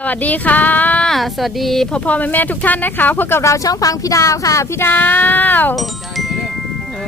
สวัสดีค่ะ สวัสดีพ่อพ่อแม่แม่ทุกท่านนะคะพบกับเราช่องฟังพี่ดาวค่ะพี่ดาวโอ้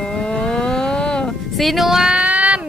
สีนวล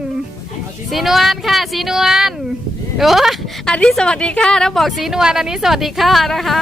สีนวลค่ะสีนวลโอ้อันนี้สวัสดีค่ะแล้วบอกสีนวลอันนี้สวัสดีค่ะนะคะ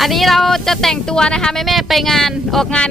อันนี้เราจะแต่งตัวนะคะแม่แม่ไปงานออกงาน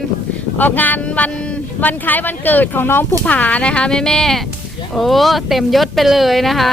ออกงานวันวันคล้ายวันเกิดของน้องผู้ผานะคะแม่แม่โอ้เต็มยศไปเลยนะคะ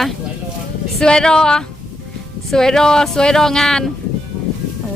สวยรอ สวยรอสวยรองาน โอ้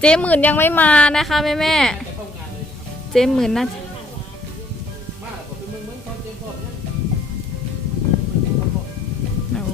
เจ๊หมื่นยังไม่มานะคะแม่แม่เจ๊หมื่นน่าจะโอ้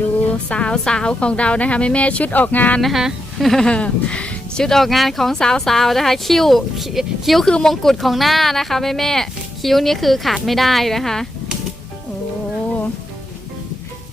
ดูสาวสาวของเรานะคะแม่แม่ชุดออกงานนะคะชุดออกงานของสาวสาวนะคะคิ้วคิ้วคือมงกุฎของหน้านะคะแม่แม่คิ้วนี่คือขาดไม่ได้นะคะ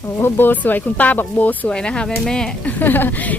โอ้โบสวยคุณป้าบอกโบสวยนะคะแม่แม่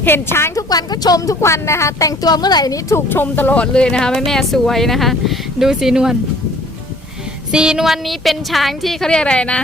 เห็นช้างทุกวันก็ชมทุกวันนะคะ แต่งตัวเมื่อไหร่นี้ถูกชมตลอดเลยนะคะแม่แม่สวยนะคะ ดูสีนวลสีนวลนี้เป็นช้างที่เขาเรียกอะไรนะ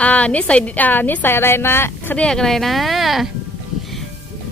อ่านิสัยอ่านิสัยอะไรนะเขาเรียกอะไรนะ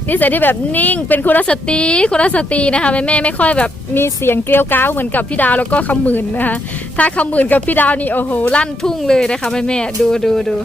นิสัยที่แบบนิ่งเป็นคุรสตรีคุรสตรีนะคะแม่แม่ไม่ค่อยแบบมีเสียงเกลียวก้าวเหมือนกับพี่ดาวแล้วก็คำหมื่นนะคะถ้าคำหมื่นกับพี่ดาวนี่โอ้โหลั่นทุ่งเลยนะคะแม่แม่ดูดูดู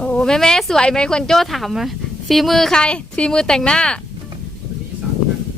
โอ้แม่แม่สวยไหมคนโจ้ถามมาฝีมือใครฝีมือแต่งหน้า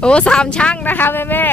โอ้สามช่างนะคะแม่แม่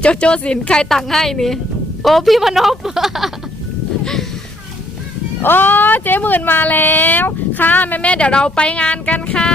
โจโจสินใครตังให้นี่ โอ้พี่พนพโอ้เจ๊หมื่นมาแล้ว ค่ะแม่แม่เดี๋ยวเราไปงานกันค่ะ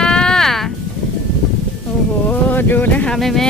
โอ้โหดูนะคะแม่แม่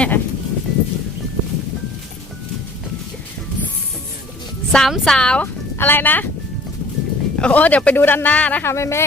สามสาวอะไรนะ โอ้เดี๋ยวไปดูด้านหน้านะคะแม่แม่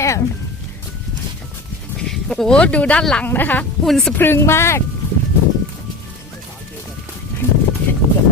โอ้ดูด้านหลังนะคะ หุ่นสะพรึงมาก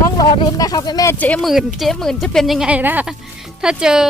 ต้องรอรุ้นนะคะแม่แม่เจ๊หมื่น เจ๊หมื่นจะเป็นยังไงนะคะถ้าเจอ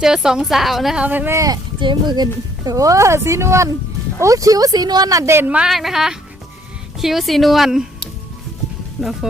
เจอสองสาวนะคะแม่แม่เจ๊หมื่นโอ้สีนวลโอ้คิ้วสีนวลน่ะเด่นมากนะคะ คิ้วสีนวลโอ้โห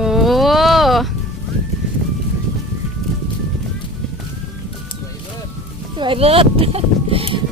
สวยเลิศ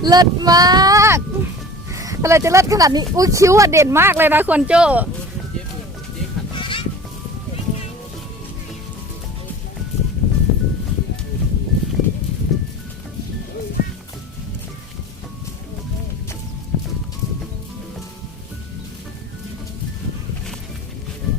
เลิศมาก อะไรจะเลิศขนาดนี้อุ้ยคิ้วอะเด่นมากเลยนะคนโจ้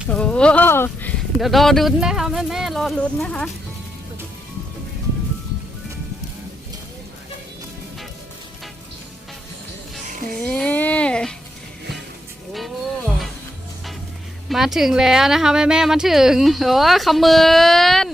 โอ้เดี๋ยวรอลุ้นนะคะแม่แม่รอลุ้นนะคะ มาถึงแล้วนะคะ แม่แม่มาถึงโอ้ขมืน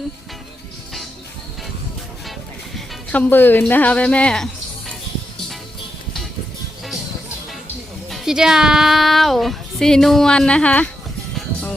คำบืนนะคะ แม่แม่พี่ดาวสีนวลนะคะโอ้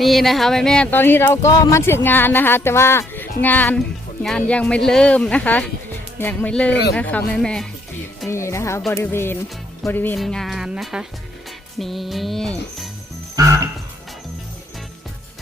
นี่นะคะแม่แม่ตอนนี้เราก็มาถึงงานนะคะ แต่ว่างานงานยังไม่เริ่มนะคะ ยังไม่เริ่มนะคะแม่แม่ นี่นะคะบริเวณบริเวณงานนะคะ นี่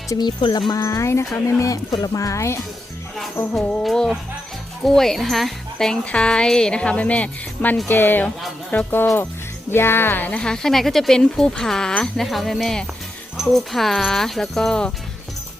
จะมีผลไม้นะคะแม่แม่ๆผลไม้ โอ้โห กล้วยนะคะ แตงไทยนะคะแม่แม่ๆมันแก้วแล้วก็หญ้านะคะ ข้างในก็จะเป็นภูผานะคะแม่แม่ๆภูผาแล้วก็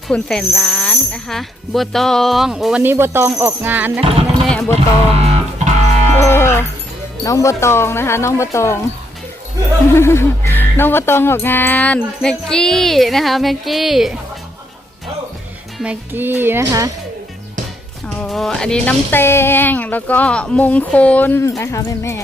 คุณแฟนร้านนะคะบัวตองโอ้วันนี้บัวตองออกงานนะคะแม่แม่บัวตองโอ้ น้องบัวตองนะคะ น้องบัวตอง น้องบัวตองออกงานแม็กกี้นะคะแม็กกี้แม็กกี้นะคะอ๋ออันนี้น้ำแตงแล้วก็มงคลนะคะแม่แม่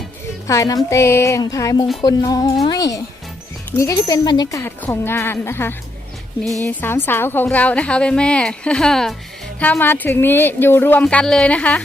พายน้ำแตงพายมงคลน้อย นี่ก็จะเป็นบรรยากาศของงานนะคะมีสามสาวของเรานะคะแม่แม่ถ้ามาถึงนี้อยู่รวมกันเลยนะคะ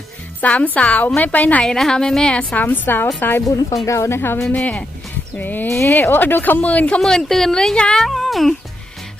สามสาวไม่ไปไหนนะคะแม่แม่สามสาวสายบุญของเรานะคะแม่แม่ๆนี่โอ้ดูขมืนขมืนตื่นหรือยัง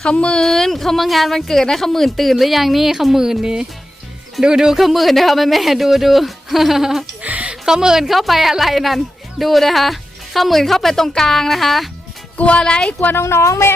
ขมืนเขามางานวันเกิดนะขมืนตื่นหรือยังนี่ขมืนนี่ดูดูขมืนนะคะแม่แม่ดูดูขมืนเข้าไปอะไรนั่นดูนะคะขมืนเข้าไปตรงกลางนะคะ กลัวอะไรกลัวน้องๆแม่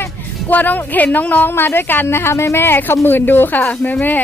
กลัวน้องเห็นน้องๆมาด้วยกันนะคะแม่แม่ขมืนดูค่ะแม่แม่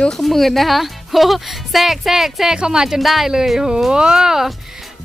ดูขมืนนะคะ โหแทรกแทรกแทรกเข้ามาจนได้เลยโห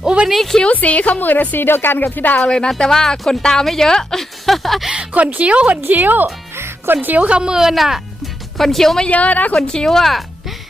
อุยวันนี้คิ้วสีขมือนะสีเดียวกันกับพี่ดาวเลยนะ แต่ว่าขนตาไม่เยอะ ขนคิ้วขนคิ้ว ขนคิ้วขมือน่ะ ขนคิ้วไม่เยอะนะขนคิ้วอะ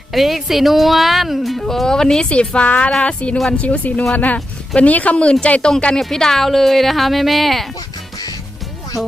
อันนี้สีนวลโอ้วันนี้สีฟ้านะคะสีนวลคิ้วสีนวลนะคะวันนี้ขมืนใจตรงกันกับพี่ดาวเลยนะคะแม่แม่โอ้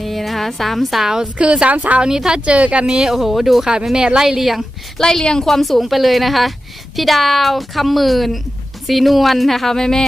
นี่นะคะสามสาวคือสามสาวนี้ถ้าเจอกันนี้โอ้โหดูค่ะแม่แม่ไล่เรียง ไล่เรียงความสูงไปเลยนะคะ พี่ดาวคำหมื่นสีนวลนะคะแม่แม่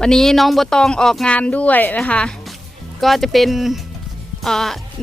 วันนี้น้องโบวตองออกงานด้วยนะคะ ก็จะเป็น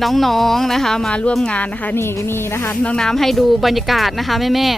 น้องๆนะคะมาร่วมงานนะคะนี่นี่นะคะน้องน้ำให้ดูบรรยากาศนะคะแม่แม่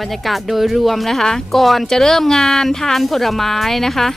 บรรยากาศโดยรวมนะคะ ก่อนจะเริ่มงานทานผลไม้นะคะ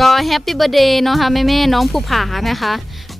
ก็แฮปปี้เบ t ร์ a เดย์นะคะแม่แม่น้องผู้ผานะคะ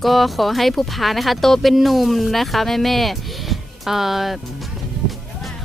ก็ขอให้ผู้ผานะคะ โตเป็นหนุ่มนะคะแม่แม่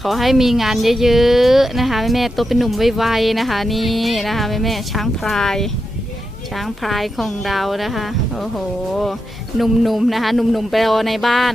ขอให้มีงานเยอะๆนะคะแม่แม่โตเป็นหนุ่มไวๆนะคะ นี่นะคะแม่แม่ช้างพลาย ช้างพลายของเรานะคะโอ้โหหนุ่มๆนะคะหนุ่มๆไปรอในบ้าน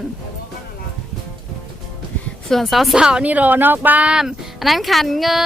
ส่วนสาวๆนี่รอนอกบ้านอันนั้นขันเงิ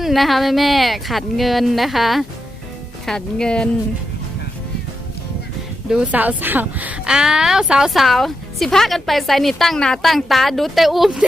นนะคะแม่แม่ขันเงินนะคะ ขันเงิน ดูสาวสาวๆอ้าวสาวสาวๆสิพากันไปใส่นี่ตั้งหน้าตั้งตาดูเตอุ้มเต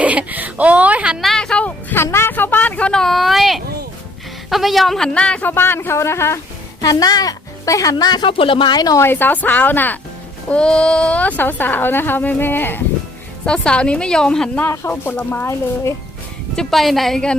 โอ้ยหันหน้าเข้าหันหน้าเข้าบ้านเขาหน่อยเราไม่ยอมหันหน้าเข้าบ้านเขานะคะ หันหน้าไปหันหน้าเข้าผลไม้หน่อย สาวสาวๆน่ะ โอ้สาวสาวๆนะคะแม่แม่สาวสาวๆนี้ไม่ยอมหันหน้าเข้าผลไม้เลย จะไปไหนกัน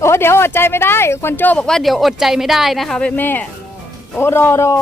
โอ้เดี๋ยวอดใจไม่ได้ควันโจบอกว่าเดี๋ยวอดใจไม่ได้นะคะแม่แม่โอ้รอรอ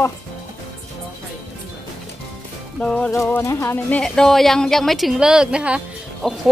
รอรอนะคะแม่แม่รอยังยังไม่ถึงเลิกนะคะ โอ้โห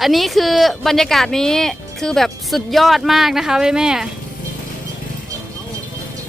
อันนี้คือบรรยากาศนี้คือแบบสุดยอดมากนะคะแม่แม่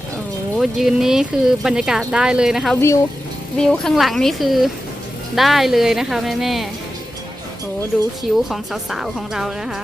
โอ้ยืนนี้คือบรรยากาศได้เลยนะคะ วิววิวข้างหลังนี่คือได้เลยนะคะแม่แม่ โอ้ดูคิ้วของสาวๆของเรานะคะ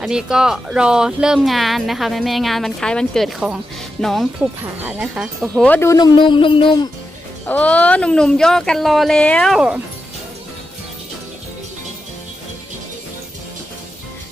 อันนี้ก็รอเริ่มงานนะคะแม่แม่งานวันคล้ายวันเกิดของน้องภูผานะคะ โอ้โห ดูหนุ่มๆหนุ่มๆโอ้หนุ่มๆโยกกันรอแล้ว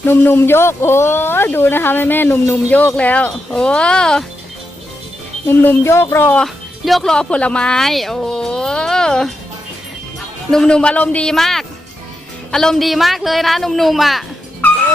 หนุ่มๆโยก โอ้ดูนะคะแม่แม่ๆหนุ่มๆโยกแล้ว โอ้หนุ่มๆโยกรอ โยกรอผลไม้ โอ้หนุ่มๆอารมณ์ดีมาก อารมณ์ดีมากเลยนะหนุ่มๆอะโอ้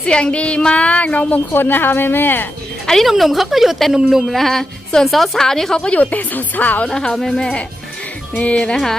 เสียงดีมากน้องมงคลนะคะแม่แม่ๆอันนี้หนุ่มๆเขาก็อยู่แต่หนุ่มๆนะคะส่วนสาวๆนี่เขาก็อยู่แต่สาวๆนะคะแม่แม่ๆนี่นะคะ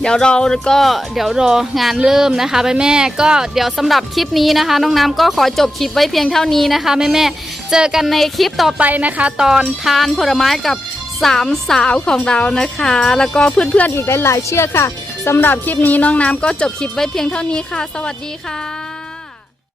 เดี๋ยวเราก็เดี๋ยวรองานเริ่มนะคะแม่แม่ๆก็เดี๋ยวสำหรับคลิปนี้นะคะ น้องน้ำก็ขอจบคลิปไว้เพียงเท่านี้นะคะแม่แม่ๆเจอกันในคลิปต่อไปนะคะ ตอนทานผลไม้กับสามสาวของเรานะคะ แล้วก็เพื่อนๆอีกหลายๆเชือกค่ะ สำหรับคลิปนี้น้องน้ำก็จบคลิปไว้เพียงเท่านี้ค่ะ สวัสดีค่ะ